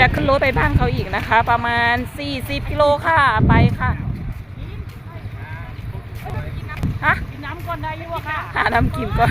จะขึ้นรถไปบ้านเขาอีกนะคะ ประมาณ 40กิโลค่ะไปค่ะฮะกินน้ำก่อนได้อยั่วค่ะหาน้ำกินก่อน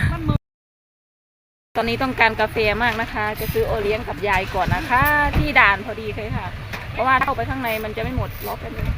ตอนนี้ต้องการกาแฟมากนะคะ จะซื้อโอเลี้ยงกับยายก่อนนะคะ ที่ด่านพอดีเลยค่ะ เพราะว่าเข้าไปข้างในมันจะไม่หมดรอแป๊บนึง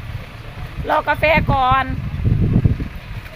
รอกาแฟก่อน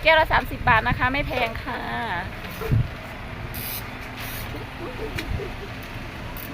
แก้วละสามสิบบาทนะคะ ไม่แพงค่ะ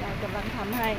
ยายกำลังทำให้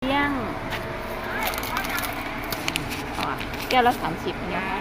เลี้ยงอะ แก้วละสามสิบนะคะ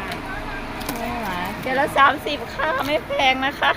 ไม่หวานแก้วละสามสิบค่ะไม่แพงนะคะ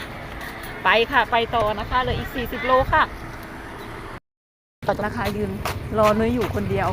ไปค่ะไปต่อนะคะเหลืออีกสี่สิบโลค่ะต่อนะคะยืนรอนุ้ยอยู่คนเดียว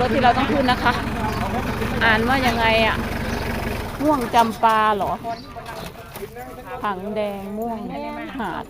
รถที่เราต้องขึ้นนะคะ อ่านว่ายังไงอะม่วงจำปาเหรอ ผังแดงม่วงหาด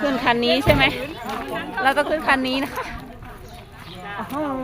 ขึ้นคันนี้ใช่ไหม เราต้องขึ้นคันนี้นะคะอ้าว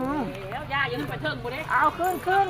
แล้วย่ายังไปเทิงกูได้เอาขึ้นขึ้น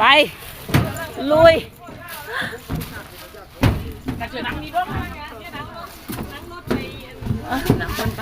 ไป ลุยกระเจิดนั่งนี่ด้วย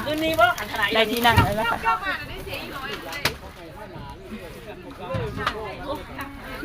คืนนี้บ่อันขนาดได้ที่นั่งแล้วนะคะ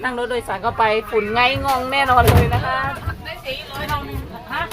นั่งรถโดยสารก็ไปฝุ่นไงงองแน่นอนเลยนะคะได้สีร้อยทองฮะ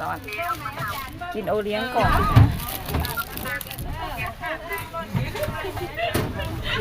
ตอนกินโอเลี้ยงก่อน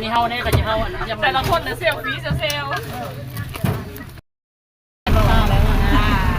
นี่เฮาเนี่ยก็จะเฮาอะนะแต่ละคนเนี่ยเซลฟี่เซล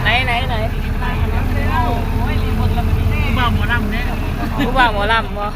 ไหนไหนไหน บ้าหมอลำเนี่ย ผู้บ่าวหมอลำวะ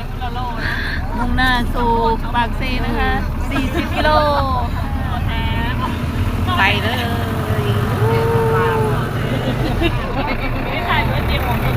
มุ่งหน้าสู่ปากซีนะคะ 40 กิโล ไปเลยไม่ถ่ายเพื่อเตรียมของตัว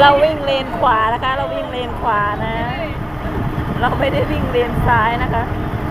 เราวิ่งเลนขวานะคะ เราวิ่งเลนขวานะ เราไม่ได้วิ่งเลนซ้ายนะคะงงไหมคะ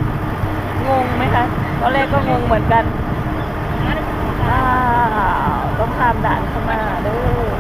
ตอนแรกก็งงเหมือนกันอ้าวต้องข้ามด่านเข้ามาด้อ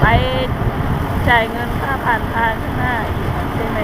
ไปจ่ายเงินค่าผ่านทางข้างหน้าอีกใช่ไหม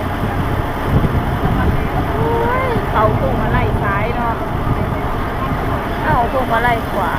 โอ้ยเขาพุ่งมาไล่ซ้ายเนาะเอ้าพุ่งมาไล่ขวา